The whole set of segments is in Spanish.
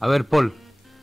A ver, Paul,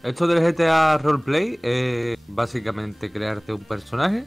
esto del GTA Roleplay es básicamente crearte un personaje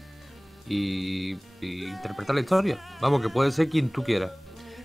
y, y interpretar la historia. Vamos, que puede ser quien tú quieras.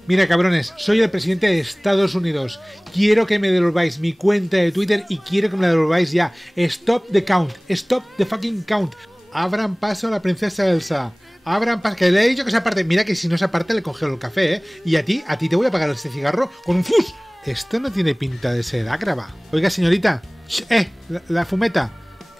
Mira, cabrones, soy el presidente de Estados Unidos. Quiero que me devolváis mi cuenta de Twitter y quiero que me la devolváis ya. Stop the count. Stop the fucking count. Abran paso a la princesa Elsa. Abran paso. Que le he dicho que se aparte. Mira que si no se aparte le congelo el café, ¿eh? Y a ti, a ti te voy a pagar ese cigarro con un fus. Esto no tiene pinta de ser ágrava. Oiga, señorita. Eh, la, la fumeta.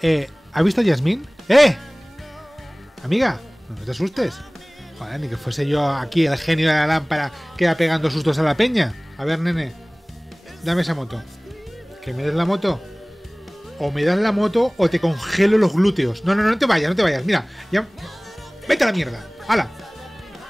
Eh, ¿ha visto a Yasmín? ¡Eh! Amiga, no te asustes. Joder, ni que fuese yo aquí el genio de la lámpara que va pegando sustos a la peña. A ver, nene, dame esa moto. ¿Que me des la moto? O me das la moto o te congelo los glúteos. No, no, no, no te vayas, no te vayas. Mira, ya. Vete a la mierda. ¡Hala!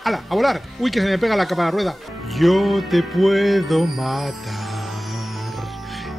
¡Hala! ¡A volar! ¡Uy, que se me pega la capa de la rueda! Yo te puedo matar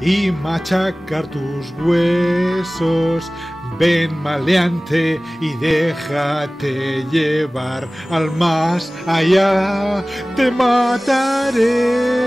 y machacar tus huesos. Ven maleante y déjate llevar al más allá. Te mataré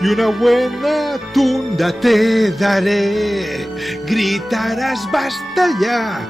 y una buena tunda te daré. Gritarás basta ya,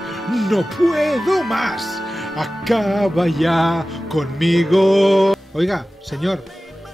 no puedo más. Acaba ya conmigo. Oiga, señor,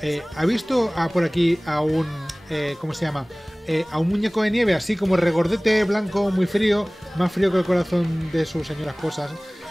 eh, ¿ha visto por aquí a un eh, ¿cómo se llama? Eh, a un muñeco de nieve, así como regordete blanco, muy frío, más frío que el corazón de sus señoras cosas.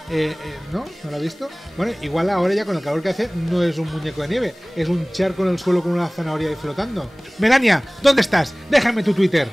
Eh, ¿No? ¿No lo ha visto? Bueno, igual ahora ya con el calor que hace no es un muñeco de nieve, es un charco en el suelo con una zanahoria ahí flotando. Melania, ¿dónde estás? Déjame tu Twitter.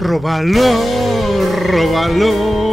Róbalo, róbalo,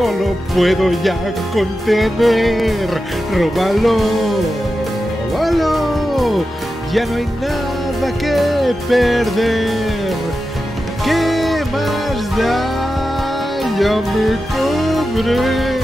no lo puedo ya contener. Róbalo, róbalo ya no hay nada que perder. ¿Qué más da? Ya me cobré.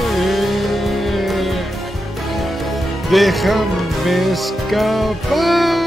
Déjame escapar.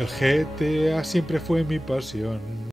El GTA siempre fue mi pasión.